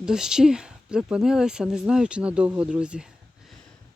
Дощі припинилися, не знаю, чи надовго, друзі.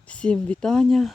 Всім вітання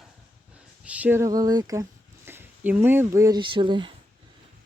щире велике. І ми вирішили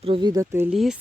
провідати ліс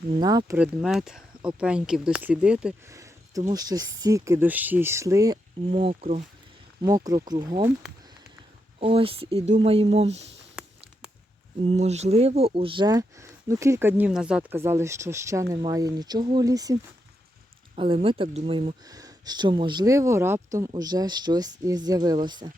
на предмет опеньків дослідити, тому що стільки дощі йшли мокро, мокро кругом. Ось і думаємо, можливо, уже ну, кілька днів назад казали, що ще немає нічого у лісі. Але ми так думаємо, що можливо раптом уже щось і з'явилося.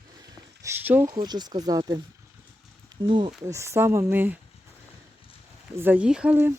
Що хочу сказати? Ну, саме ми заїхали,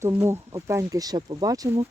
тому опеньки ще побачимо.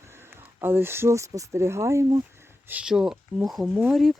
Але що спостерігаємо, що мухоморів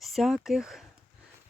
всяких,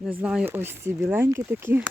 не знаю, ось ці біленькі такі,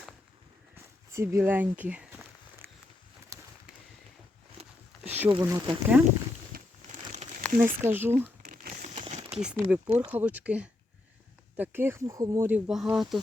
ці біленькі. Що воно таке? Не скажу. Якісь ніби порхавочки. Таких мухоморів багато.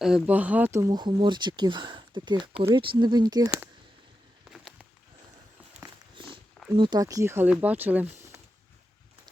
Е, Багато мухоморчиків таких коричневеньких. Ну так, їхали, бачили.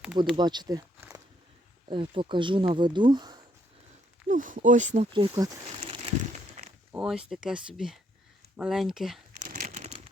Буду бачити, е, покажу наведу. Ну, ось, наприклад. Ось таке собі маленьке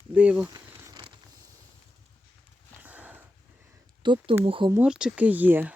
диво. Тобто мухоморчики є.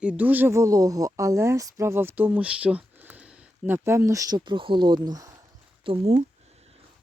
І дуже волого, але справа в тому, що напевно, що прохолодно. Тому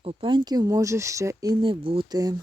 опеньків може ще і не бути.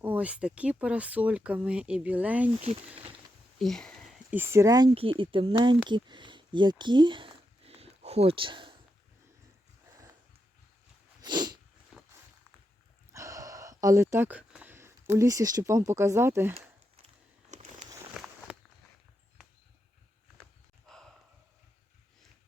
Ось такі парасольками, і біленькі, і, і сіренькі, і темненькі, які хоч Але так у лісі, щоб вам показати.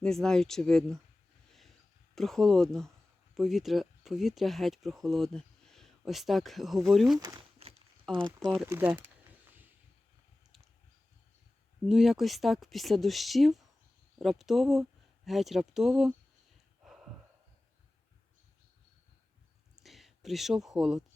Не знаю, чи видно. Прохолодно. Повітря, повітря геть прохолодне. Ось так говорю, а пар іде. Ну, якось так після дощів, раптово, геть раптово. Прийшов холод.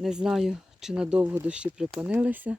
Не знаю, чи надовго дощі припинилися.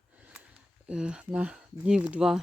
Е, На днів два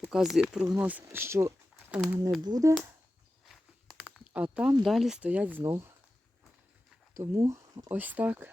показує прогноз, що е, не буде, а там далі стоять знов. Тому ось так.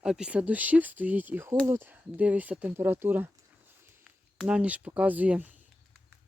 А після дощів стоїть і холод, дивишся, температура на ніч показує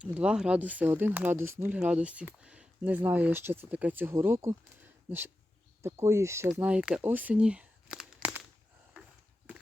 2 градуси, 1 градус, 0 градусів. Не знаю що це таке цього року. Такої ще, знаєте, осені.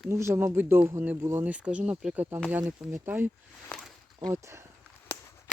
Ну, вже, мабуть, довго не було. Не скажу, наприклад, там я не пам'ятаю. От.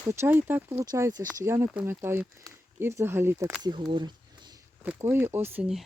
Хоча і так виходить, що я не пам'ятаю. І взагалі так всі говорять. Такої осені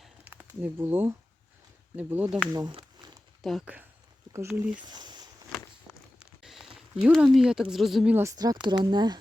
не було, не було давно. Так, покажу ліс. Юра мій, я так зрозуміла, з трактора не,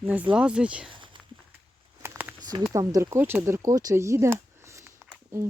не злазить. Собі там деркоче, деркоче, їде.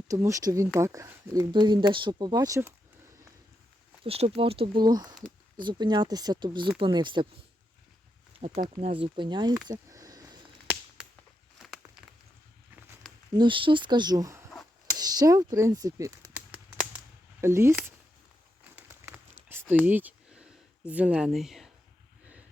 Тому що він так, якби він дещо побачив, то щоб варто було зупинятися, то б зупинився. А так не зупиняється. Ну що скажу? Ще, в принципі, ліс стоїть зелений.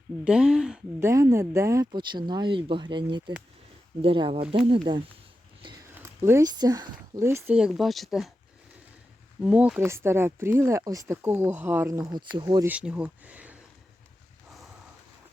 Де, де-не-де починають багряніти дерева, де-не-де. Листя, листя, як бачите, мокре, старе, пріле, ось такого гарного цьогорічнього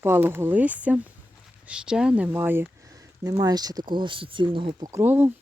палого листя. Ще немає. Немає ще такого суцільного покрову.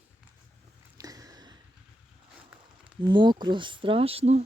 Мокро, страшно,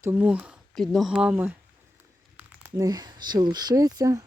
тому під ногами не шелушиться.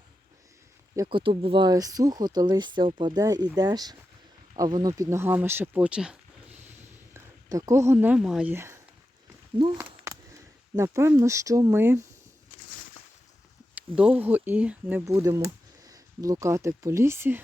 Як ото буває сухо, то листя опаде, ідеш, а воно під ногами шепоче. Такого немає. Ну, напевно, що ми довго і не будемо блукати по лісі.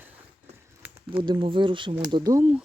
Будемо вирушимо додому.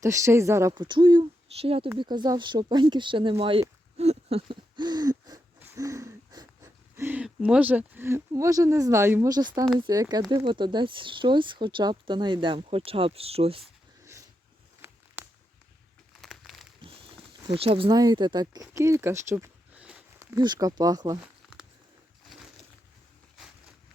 Та ще й зараз почую, що я тобі казав, що пеньків ще немає. Може, може, не знаю, може станеться яке диво, то десь щось хоча б та знайдемо, хоча б щось. Хоча б, знаєте, так кілька, щоб юшка пахла.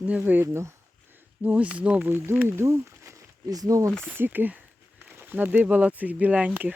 Не видно. Ну ось знову йду, йду, і знову стільки надибала цих біленьких.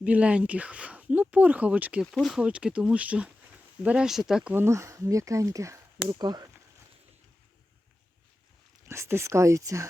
Біленьких. Ну, порховочки, порховочки, тому що береш і так воно м'якеньке в руках стискається.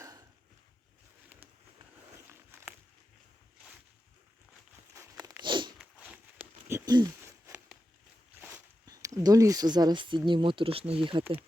До лісу зараз ці дні моторошно їхати.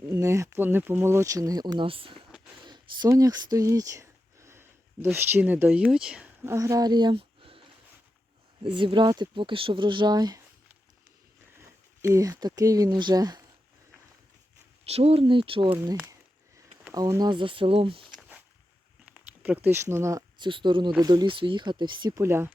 Не, по- не помолочений у нас сонях стоїть, дощі не дають аграріям зібрати поки що врожай. І такий він уже чорний-чорний. А у нас за селом практично на цю сторону, де до лісу їхати, всі поля.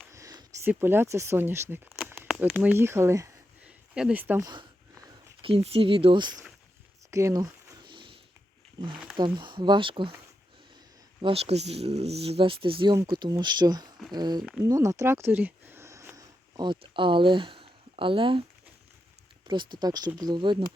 Всі поля це соняшник. І от ми їхали, я десь там в кінці відео скину. Там важко, важко звести зйомку, тому що е, ну, на тракторі. От, але, але просто так, щоб було видно,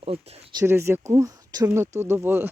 от через яку чорноту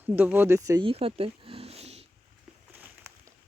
доводиться їхати.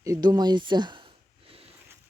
І думається,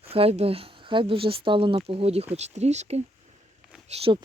хай би, хай би вже стало на погоді хоч трішки, щоб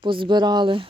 позбирали.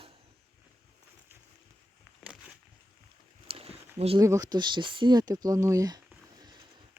Можливо, хтось ще сіяти планує,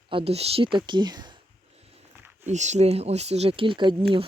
а дощі такі йшли ось уже кілька днів.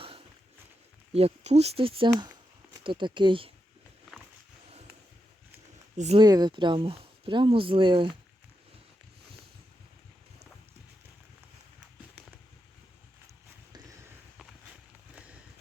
Як пуститься, то такий зливи прямо, прямо зливи.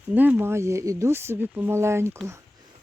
Немає. Іду собі помаленьку.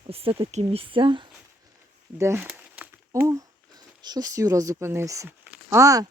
Ось це такі місця, де... О, щось Юра зупинився. А!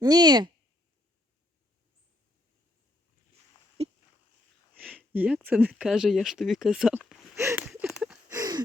Ні. Як це не каже, я ж тобі казав.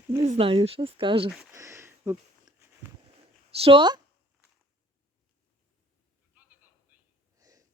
Не знаю, що скаже. Що?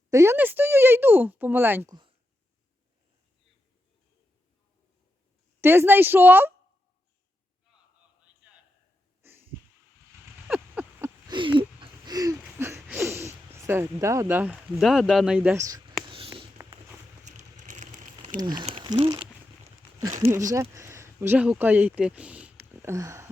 Та я не стою, я йду помаленьку. Ти знайшов? Все, да, да, да, да, знайдеш. Ну, вже, вже гукає йти.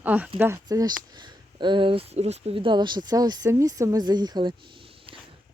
А, да, це я ж е, розповідала, що це ось це місце ми заїхали.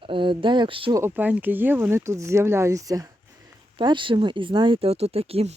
Е, де якщо опеньки є, вони тут з'являються першими і знаєте, ото такі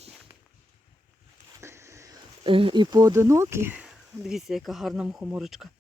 е, і поодинокі. Дивіться, яка гарна мухоморочка.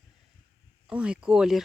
Ой, колір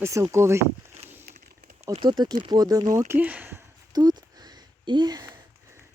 веселковий. Ото такі поодинокі тут і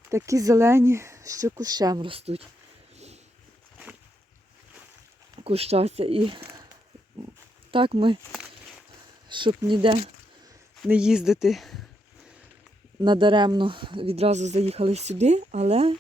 такі зелені, що кущем ростуть. Кущаться. І так ми, щоб ніде не їздити надаремно, відразу заїхали сюди, але,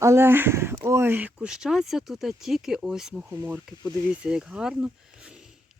але, ой, кущаться тут тільки ось мухоморки. Подивіться, як гарно.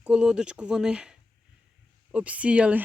Колодочку вони обсіяли.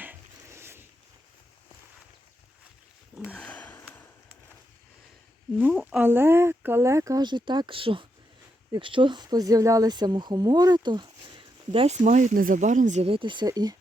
Ну, але кале кажуть так, що якщо поз'являлися мухомори, то десь мають незабаром з'явитися і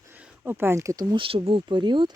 опеньки, тому що був період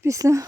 після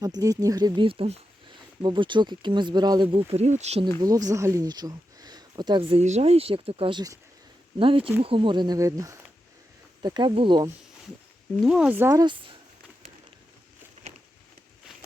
от літніх грибів, там, бабочок, які ми збирали, був період, що не було взагалі нічого. Отак заїжджаєш, як то кажуть, навіть і мухомори не видно. Таке було. Ну, а зараз,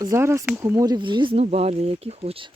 зараз мухоморів різнобарві, які хочеш.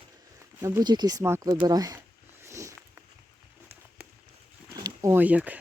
На будь-який смак вибирай. Ой, як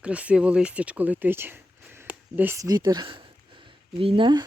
красиво листячко летить. Десь вітер війне.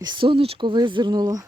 І сонечко визирнуло.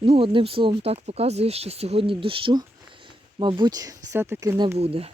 Ну, одним словом, так показує, що сьогодні дощу, мабуть, все-таки не буде.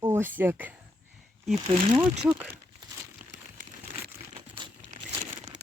Ось як і пеньочок,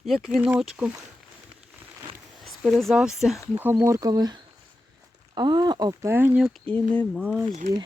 як віночком сперезався мухоморками, а опеньок і немає,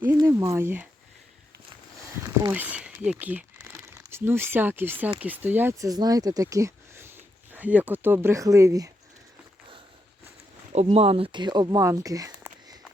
і немає. Ось які Ну, всякі, всякі стоять. Це, знаєте, такі, як ото брехливі. Обманки, обманки.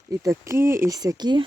І такі, і сякі.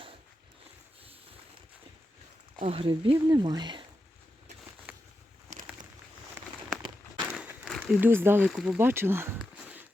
А грибів немає. Іду здалеку побачила.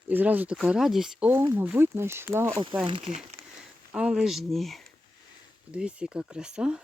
І зразу така радість, о, мабуть, знайшла опеньки. Але ж ні. Подивіться, яка краса.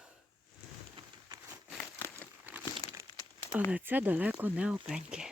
Але це далеко не опеньки.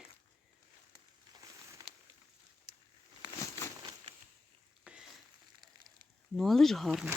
Ну, але ж гарно.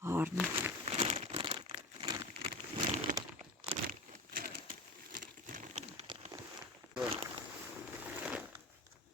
Гарно.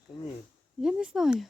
Ні. Я не знаю.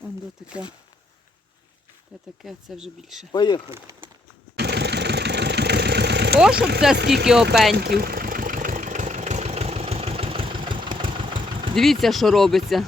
Он до таке. Те таке, це вже більше. Поїхали. О, щоб це скільки опентів. Дивіться, що робиться.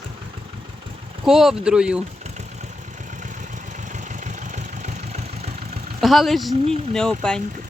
Ковдрою. Але ж ні, не опеньки.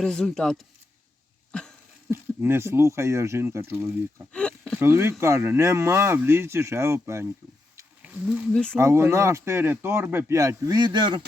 Результат. Не слухає жінка чоловіка. Чоловік каже, нема в лісі ще опеньків. Ну, не А вона чотири торби, п'ять відер.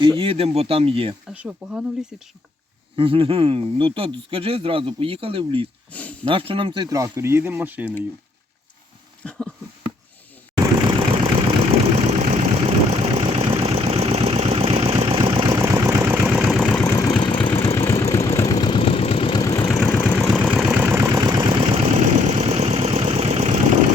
І їдемо, бо там є. А що, погано в лісі чи що? Ну то скажи зразу, поїхали в ліс. Нащо нам цей трактор? Їдемо машиною.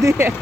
Туди.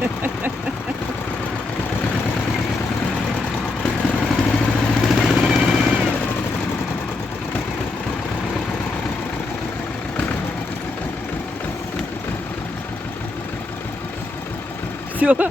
Все.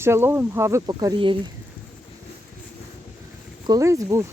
Ще ловим гави по кар'єрі. Колись був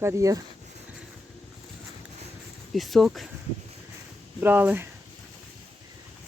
кар'єр. Пісок брали.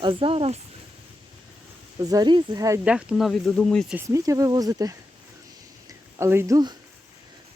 А зараз заріз, геть, дехто навіть додумується сміття вивозити. Але йду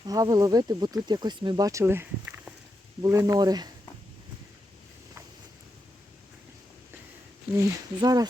гави ловити, бо тут якось ми бачили, були нори. Ні, зараз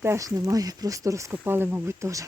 теж немає, просто розкопали, мабуть, теж.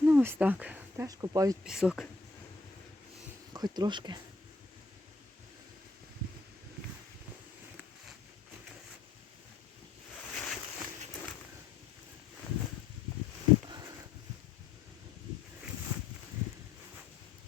Ну ось так, теж копають пісок. Хоч трошки.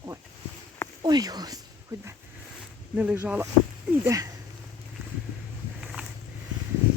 Ой, ой, гос, хоч би не лежала. Іде.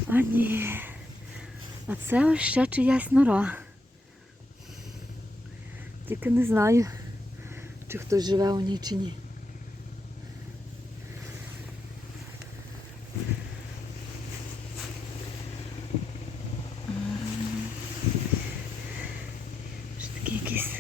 А ні. А це ось ще чиясь нора. Тільки не знаю, чи хтось живе у ній чи ні. Що таке якийсь,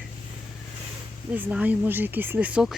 не знаю, може якийсь лисок,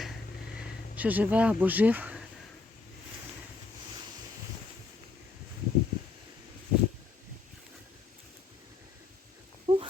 чи живе або жив. Ух.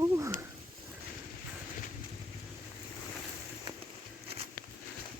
Ух.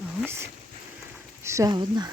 А ось ще одна.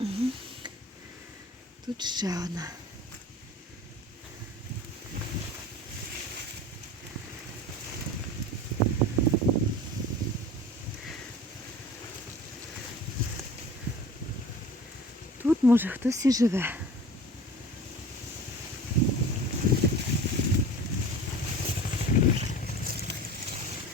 Мгм. Тут ще одна. Тут може хтось і живе.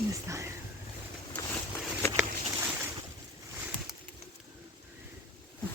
Не знаю.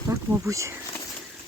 Так, мабуть,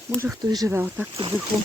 може хтось живе, отак під верхом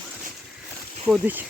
ходить.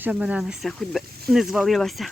Ще мене несе, хоч би не звалилася.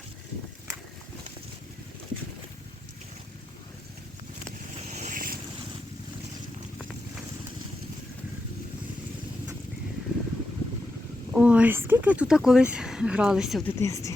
Ой, скільки тут колись гралися в дитинстві.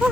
О!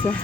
Все.